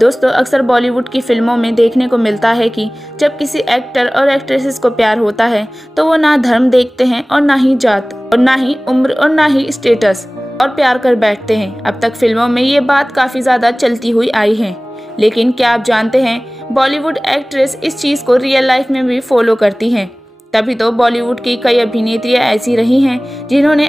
दोस्तों, अक्सर बॉलीवुड की फ़िल्मों में देखने को मिलता है कि जब किसी एक्टर और एक्ट्रेसेस को प्यार होता है तो वो ना धर्म देखते हैं और ना ही जात, और ना ही उम्र और ना ही स्टेटस और प्यार कर बैठते हैं। अब तक फ़िल्मों में ये बात काफ़ी ज़्यादा चलती हुई आई है। लेकिन क्या आप जानते हैं, बॉलीवुड एक्ट्रेस इस चीज़ को रियल लाइफ में भी फॉलो करती हैं? तभी तो बॉलीवुड की कई अभिनेत्रियाँ ऐसी रही हैं, जिन्होंने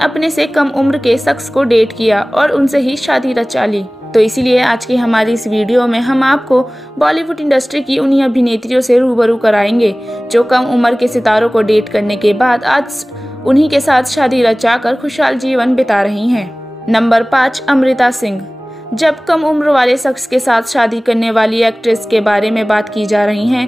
अपने से कम उम्र के शख्स को डेट किया और उनसे ही शादी रचा ली। तो इसीलिए आज की हमारी इस वीडियो में हम आपको बॉलीवुड इंडस्ट्री की उन्हीं अभिनेत्रियों से रूबरू कराएँगे, जो कम उम्र के सितारों को डेट करने के बाद आज उन्हीं के साथ शादी रचाकर खुशहाल जीवन बिता रही हैं। नंबर पाँच, अमृता सिंह। जब कम उम्र वाले शख्स के साथ शादी करने वाली एक्ट्रेस के बारे में बात की जा रही है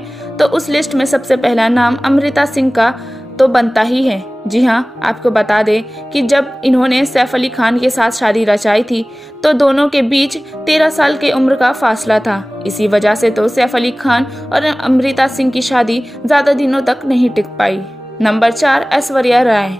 तो उस लिस्ट में सबसे पहला नाम अमृता सिंह का तो बनता ही है। जी हाँ आपको बता दें कि जब इन्होंने सैफ अली खान के साथ शादी रचाई थी तो दोनों के बीच तेरह साल के उम्र का फासला था। इसी वजह से तो सैफ अली खान और अमृता सिंह की शादी ज़्यादा दिनों तक नहीं टिक पाई। नंबर चार, ऐश्वर्या राय।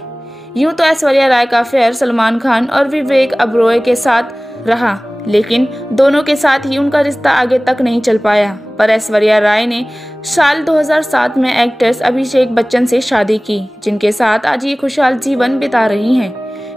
यूँ तो ऐश्वर्या राय का फेयर सलमान खान और विवेक अब्रोय के साथ रहा, लेकिन दोनों के साथ ही उनका रिश्ता आगे तक नहीं चल पाया। पर ऐश्वर्या राय ने साल 2007 में एक्ट्रेस अभिषेक बच्चन से शादी की, जिनके साथ आज ये खुशहाल जीवन बिता रही हैं।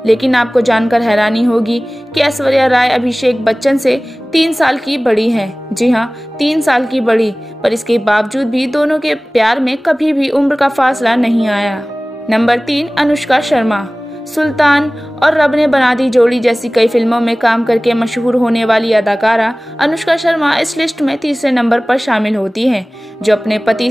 लेकिन आपको जानकर हैरानी होगी कि ऐश्वर्या राय अभिषेक बच्चन से तीन साल की बड़ी है। जी हाँ तीन साल की बड़ी, पर इसके बावजूद भी दोनों के प्यार में कभी भी उम्र का फासला नहीं आया। नंबर तीन, अनुष्का शर्मा। सुल्तान और रब ने बना दी जोड़ी जैसी कई फ़िल्मों में काम करके मशहूर होने वाली अदाकारा अनुष्का शर्मा इस लिस्ट में तीसरे नंबर पर शामिल होती हैं, जो अपने पति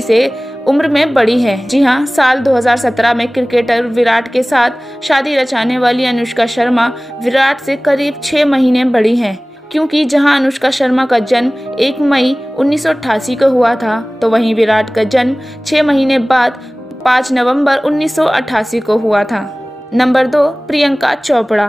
से उम्र में बड़ी है। जी हाँ साल 2017 में क्रिकेटर विराट के साथ शादी रचाने वाली अनुष्का शर्मा विराट से करीब छः महीने बड़ी हैं। क्योंकि जहाँ अनुष्का शर्मा का जन्म 1 मई उन्नीस सौ अट्ठासी को हुआ था तो वहीं विराट का जन्म छः महीने बाद 5 नवंबर उन्नीस सौ अट्ठासी को हुआ था। नंबर दो, प्रियंका चोपड़ा।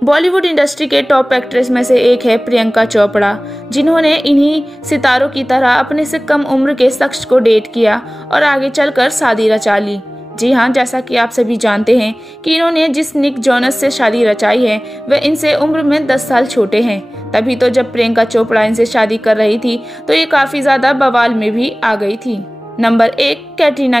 बॉलीवुड इंडस्ट्री के टॉप एक्ट्रेस में से एक है प्रियंका चोपड़ा, जिन्होंने इन्हीं सितारों की तरह अपने से कम उम्र के शख्स को डेट किया और आगे चलकर शादी रचा ली जी हाँ जैसा कि आप सभी जानते हैं कि इन्होंने जिस निक जोनस से शादी रचाई है, वह इनसे उम्र में 10 साल छोटे हैं। तभी तो जब प्रियंका चोपड़ा इनसे शादी कर रही थी तो ये काफ़ी ज़्यादा बवाल में भी आ गई थी। नंबर एक, कैटरीना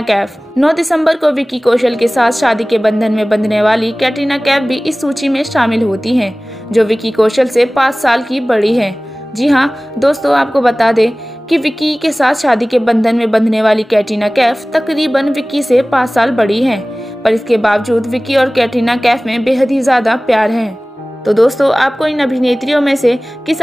कैफ। 9 दिसंबर को विकी कौशल के साथ शादी के बंधन में बंधने वाली कैटरीना कैफ भी इस सूची में शामिल होती हैं, जो विकी कौशल से पाँच साल की बड़ी है। जी हाँ दोस्तों, आपको बता दें कि विकी के साथ शादी के बंधन में बंधने वाली कैटरीना कैफ तकरीबन विकी से पाँच साल बड़ी है, पर इसके बावजूद विकी और कैटरीना कैफ में बेहद ही ज़्यादा प्यार है। तो दोस्तों, आपको इन अभिनेत्रियों में से किस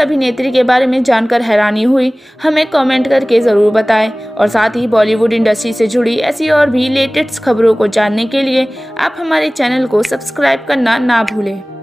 अभिनेत्री के बारे में जानकर हैरानी हुई, हमें कमेंट करके ज़रूर बताएँ। और साथ ही बॉलीवुड इंडस्ट्री से जुड़ी ऐसी और भी लेटेस्ट खबरों को जानने के लिए आप हमारे चैनल को सब्सक्राइब करना ना भूलें।